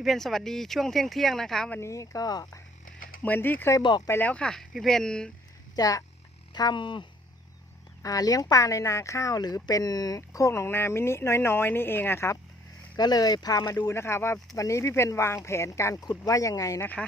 พี่เพนสวัสดีช่วงเที่ยงเที่ยงๆนะคะ วันนี้ก็เหมือนที่เคยบอกไปแล้วค่ะ พี่เพนจะทำเลี้ยงปลาในนาข้าวหรือเป็นโคกหนองนามินิน้อยๆ นี่เองอะครับ ก็เลยพามาดูนะคะ ว่าวันนี้พี่เพนวางแผนการขุดว่ายังไงนะคะ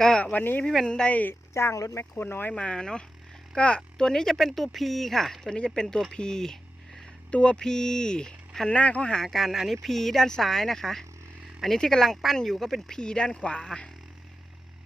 ก็วันนี้พี่เพนได้จ้างรถแมคโครน้อยมาเนาะก็ตัวนี้จะเป็นตัว P ค่ะ ตัวนี้จะเป็นตัว P ตัว P หันหน้าเข้าหากัน อันนี้ P ด้านซ้ายนะคะ อันนี้ที่กำลังปั้นอยู่ก็เป็น P ด้านขวา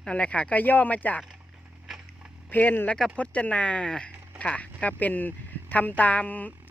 นั่นแหละค่ะ ก็ย่อมาจากเพนแล้วก็พจนาค่ะ ก็เป็นทำตาม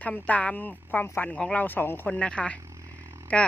ทำตามความฝันของเราสองคนนะคะ ก็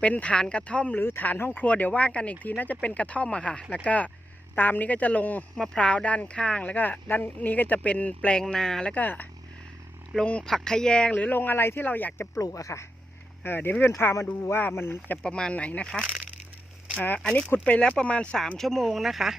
เป็นฐานกระท่อมหรือฐานห้องครัวเดี๋ยวว่ากันอีกทีน่าจะเป็นกระท่อมอะค่ะ แล้วก็ตามนี้ก็จะลงมะพร้าวด้านข้าง แล้วก็ด้านนี้ก็จะเป็นแปลงนาแล้วก็ลงผักขะแยงหรือลงอะไรที่เราอยากจะปลูกอะค่ะ เดี๋ยวพี่เป็นพามาดูว่ามันจะประมาณไหนนะคะอันนี้ขุดไปแล้วประมาณสามชั่วโมงนะคะ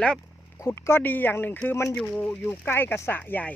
แล้วขุดก็ดีอย่างหนึ่งคือมันอยู่อยู่ใกล้กับสระใหญ่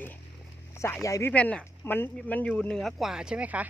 สระใหญ่พี่เพนอะมันมันอยู่เหนือกว่าใช่ไหมคะ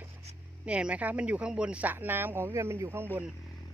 เนี่ยเห็นไหมคะมันอยู่ข้างบนสระน้ำของพี่เพนมันอยู่ข้างบน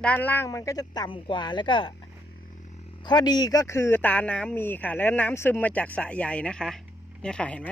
ด้านล่างมันก็จะต่ำกว่าแล้วก็ ข้อดีก็คือตาน้ำมีค่ะ แล้วน้ำซึมมาจากสระใหญ่นะคะ เนี่ยค่ะเห็นไหม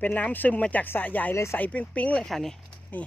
เป็นน้ำซึมมาจากสระใหญ่เลยใสปิ๊งๆเลยค่ะนี่นี่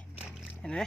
ห็นไหม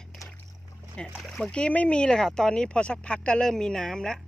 เนี่ยเมื่อกี้ไม่มีเลยค่ะ ตอนนี้พอสักพักก็เริ่มมีน้ำแล้ว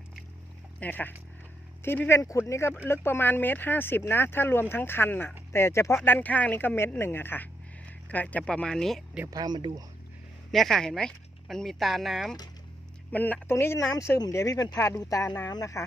เนี่ยค่ะ ที่พี่เป็นขุดนี่ก็ลึกประมาณเมตรห้าสิบนะ ถ้ารวมทั้งคันอะ แต่เฉพาะด้านข้างนี่ก็เมตรหนึ่งอะค่ะ ก็จะประมาณนี้ เดี๋ยวพามาดู เนี่ยค่ะเห็นไหม มันมีตาน้ำมันตรงนี้จะน้ำซึม เดี๋ยวพี่เป็นพาดูตาน้ำนะคะ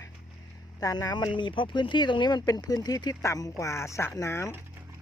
ตาน้ำมันมีเพราะพื้นที่ตรงนี้มันเป็นพื้นที่ที่ต่ำกว่าสระน้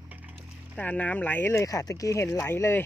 ำตาน้ำไหลเลยค่ะตะกี้เห็นไหลเลย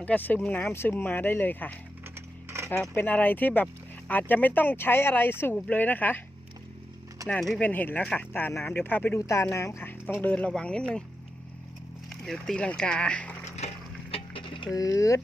มันก็ซึมน้ำซึมมาได้เลยค่ะ เป็นอะไรที่แบบอาจจะไม่ต้องใช้อะไรสูบเลยนะคะนั่นพี่เป็นเห็นแล้วค่ะ ตาน้ำเดี๋ยวพาไปดูตาน้ำค่ะ ต้องเดินระวังนิดนึง เดี๋ยวตีลังกาปืด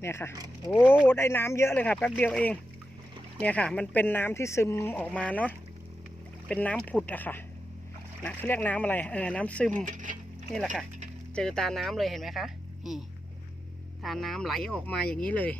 เนี่ยค่ะ โอ้ได้น้ำเยอะเลยค่ะแป๊บเดียวเอง เนี่ยค่ะ มันเป็นน้ำที่ซึมออกมาเนาะเป็นน้ำผุดอะค่ะนะเขาเรียกน้ำอะไรเออน้ำซึมนี่แหละค่ะ เจอตาน้ำเลยเห็นไหมคะนี่ ตาน้ำไหลออกมาอย่างนี้เลย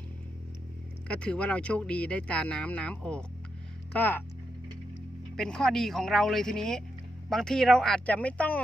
ก็ถือว่าเราโชคดีได้ตาน้ำน้ำออก ก็เป็นข้อดีของเราเลยทีนี้ บางทีเราอาจจะไม่ต้อง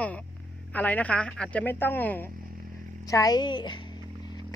อะไรนะคะ อาจจะไม่ต้องใช้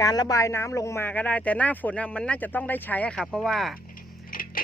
การระบายน้ำลงมาก็ได้ แต่หน้าฝนน่ะมันน่าจะต้องได้ใช้อะค่ะ เพราะว่า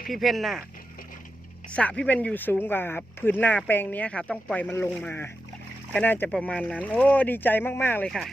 พี่เพนน่ะสระพี่เพนอยู่สูงกว่าผืนหน้าแปลงเนี้ยค่ะ ต้องปล่อยมันลงมา ก็น่าจะประมาณนั้น โอ้ดีใจมากๆเลยค่ะ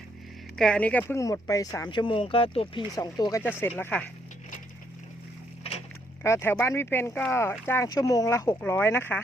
ก็อันนี้ก็เพิ่งหมดไปสามชั่วโมงก็ตัว P สองตัวก็จะเสร็จแล้วค่ะ ก็แถวบ้านพี่เพนก็จ้างชั่วโมงละหกร้อยนะคะ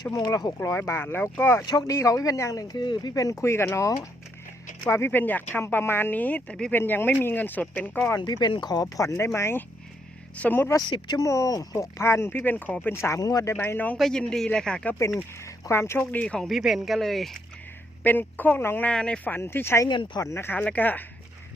ชั่วโมงละหกร้อยบาท แล้วก็โชคดีของพี่เพนอย่างหนึ่งคือ พี่เพนคุยกับน้อง ว่าพี่เพนอยากทำประมาณนี้ แต่พี่เพนยังไม่มีเงินสดเป็นก้อน พี่เพนขอผ่อนได้ไหมสมมุติว่าสิบชั่วโมงหกพันพี่เพนขอเป็นสามงวดได้ไหมน้องก็ยินดีเลยค่ะ ก็เป็นความโชคดีของพี่เพนก็เลย เป็นโคกหนองนาในฝันที่ใช้เงินผ่อนนะคะ แล้วก็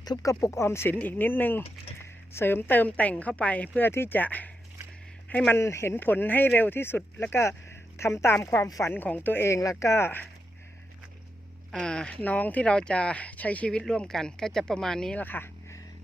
ทุบกระปุกออมสินอีกนิดนึง เสริมเติมแต่งเข้าไปเพื่อที่จะให้มันเห็นผลให้เร็วที่สุด แล้วก็ทำตามความฝันของตัวเองแล้วก็น้องที่เราจะใช้ชีวิตร่วมกัน ก็จะประมาณนี้แหละค่ะ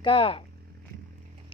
ก็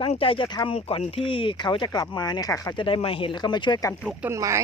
ตั้งใจจะทำก่อนที่เขาจะกลับมาเนี่ยค่ะ เขาจะได้มาเห็นแล้วก็มาช่วยกันปลูกต้นไม้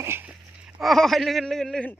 โอ้ยลื่นลื่นลื่น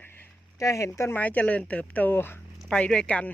จะเห็นต้นไม้เจริญเติบโตไปด้วยกัน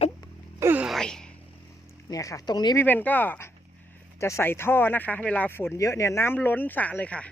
อึ๊บเอ้ยเนี่ยค่ะ ตรงนี้พี่เบนก็จะใส่ท่อนะคะ เวลาฝนเยอะเนี่ยน้ำล้นสระเลยค่ะ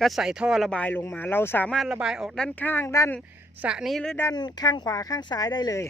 ก็ใส่ท่อระบายลงมา เราสามารถระบายออกด้านข้าง ด้านสระนี้หรือด้านข้างขวาข้างซ้ายได้เลย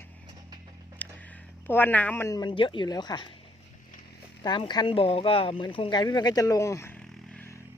เพราะว่าน้ำมันมันเยอะอยู่แล้วค่ะ ตามคันบ่อก็เหมือนโครงการพี่เบนก็จะลง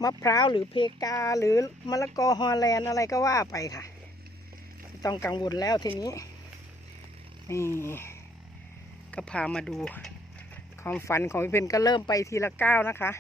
มะพร้าวหรือเพกาหรือมะละกอฮอลแลนด์อะไรก็ว่าไปค่ะ ต้องกังวลแล้วทีนี้ นี่ ก็พามาดู ความฝันของพี่เพนก็เริ่มไปทีละก้าวนะคะ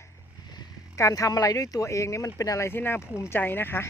การทำอะไรด้วยตัวเองนี่มันเป็นอะไรที่น่าภูมิใจนะคะ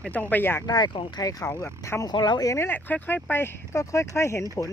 ไม่ต้องไปอยากได้ของใครเขาแบบทำของเราเองนี่แหละ ค่อย ๆ ไป ก็ค่อย ๆ เห็นผล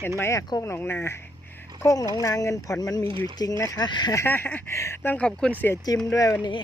เห็นไหมอะโคกหนองนาโคกหนองนาเงินผ่อนมันมีอยู่จริงนะคะ ต้องขอบคุณเสียจิมด้วยวันนี้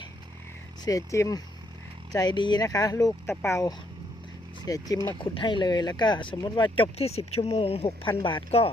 เสียจิมใจดีนะคะ ลูกตะเปา เสียจิมมาขุดให้เลย แล้วก็สมมติว่าจบที่ 10 ชั่วโมง 6,000 บาทก็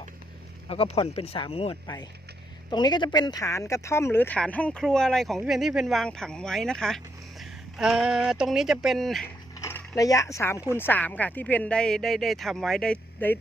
เราก็ผ่อนเป็น 3 งวดไป ตรงนี้ก็จะเป็นฐานกระท่อมหรือฐานห้องครัวอะไรของพี่เพนที่เป็นวางผังไว้นะคะอ่อตรงนี้จะเป็นระยะ3คูณ3ค่ะ ที่เพนได้ได้ได้ทำไว้ได้ได้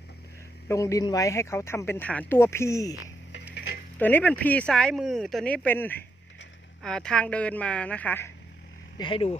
ลงดินไว้ให้เขาทำเป็นฐานตัว P ตัวนี้เป็น P ซ้ายมือ ตัวนี้เป็นทางเดินมานะคะ เดี๋ยวให้ดู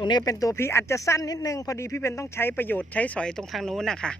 ตรงนี้เป็นตัว P อาจจะสั้นนิดนึง พอดีพี่เป็นต้องใช้ประโยชน์ใช้สอยตรงทางโน้นนะคะ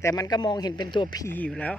แต่มันก็มองเห็นเป็นตัว P อยู่แล้ว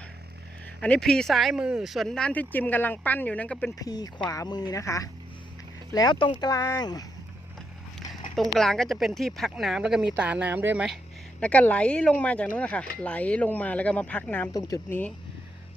อันนี้ P ซ้ายมือส่วนด้านที่จิมกำลังปั้นอยู่นั่นก็เป็น P ขวามือนะคะ แล้วตรงกลาง ตรงกลางก็จะเป็นที่พักน้ำแล้วก็มีตาน้ำด้วยไหมแล้วก็ไหลลงมาจากนู้นนะคะไหลลงมาแล้วก็มาพักน้ำตรงจุดนี้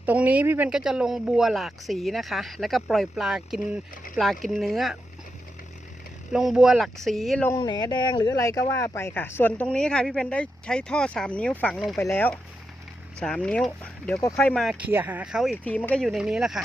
ตรงนี้พี่เป็นก็จะลงบัวหลากสีนะคะ แล้วก็ปล่อยปลากินปลากินเนื้อ ลงบัวหลักสีลงแหนแดงหรืออะไรก็ว่าไปค่ะ ส่วนตรงนี้ค่ะพี่เป็นได้ใช้ท่อสามนิ้วฝังลงไปแล้วสามนิ้ว เดี๋ยวก็ค่อยมาเขี่ยหาเขาอีกทีมันก็อยู่ในนี้แหละค่ะ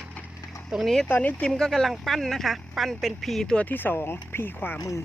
ตรงนี้ตอนนี้จิมก็กำลังปั้นนะคะ ปั้นเป็นพีตัวที่สองพีขวามือ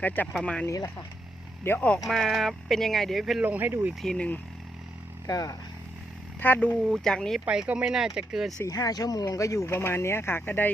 ก็จะประมาณนี้แหละค่ะ เดี๋ยวออกมาเป็นยังไงเดี๋ยวเพนลงให้ดูอีกทีหนึ่งก็ ถ้าดูจากนี้ไปก็ไม่น่าจะเกินสี่ห้าชั่วโมงก็อยู่ประมาณนี้ค่ะ ก็ได้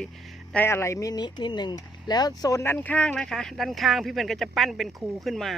ได้อะไรมินินิดนึงแล้วโซนด้านข้างนะคะ ด้านข้างพี่เป็นก็จะปั้นเป็นคูขึ้นมา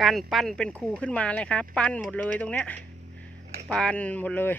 การปั้นเป็นคูขึ้นมาเลยค่ะปั้นหมดเลยตรงเนี้ย ปั้นหมดเลย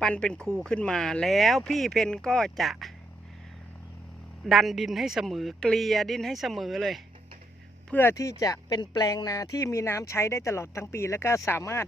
ปั้นเป็นคูขึ้นมา แล้วพี่เพนก็จะดันดินให้เสมอเกลียดินให้เสมอเลย เพื่อที่จะเป็นแปลงนาที่มีน้ำใช้ได้ตลอดทั้งปี แล้วก็สามารถ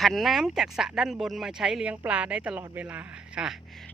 ผันน้ำจากสระด้านบนมาใช้เลี้ยงปลาได้ตลอดเวลาค่ะ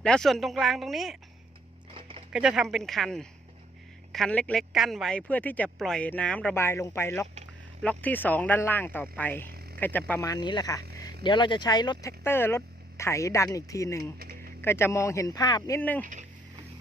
แล้วส่วนตรงกลางตรงนี้ ก็จะทำเป็นคัน คันเล็กๆกั้นไว้เพื่อที่จะปล่อยน้ำระบายลงไปล็อกล็อกที่สองด้านล่างต่อไป ก็จะประมาณนี้แหละค่ะ เดี๋ยวเราจะใช้รถแท็กเตอร์รถไถดันอีกทีหนึ่งก็จะมองเห็นภาพนิดนึง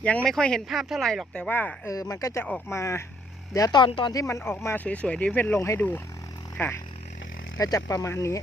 ยังไม่ค่อยเห็นภาพเท่าไหร่หรอกแต่ว่าเออมันก็จะออกมา เดี๋ยวตอนตอนที่มันออกมาสวยๆดิเวนลงให้ดูค่ะ ก็จะประมาณนี้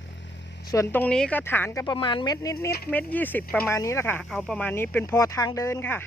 ส่วนตรงนี้ก็ฐานก็ประมาณเม็ดนิดๆเม็ดยี่สิบประมาณนี้แหละค่ะ เอาประมาณนี้เป็นพอทางเดินค่ะ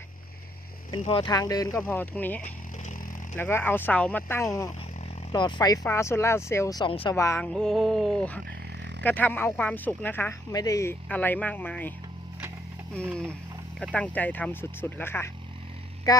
เป็นพอทางเดินก็พอตรงนี้ แล้วก็เอาเสามาตั้งหลอดไฟฟ้าโซลาเซลล์ส่องสว่าง โอ้ก็ทำเอาความสุขนะคะ ไม่ได้อะไรมากมาย อืม ก็ตั้งใจทำสุดๆแล้วค่ะ ก็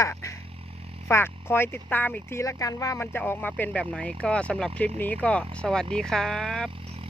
ฝากคอยติดตามอีกทีล้วกันว่ามันจะออกมาเป็นแบบไหนก็สำหรับคลิปนี้ก็สวัสดีครับ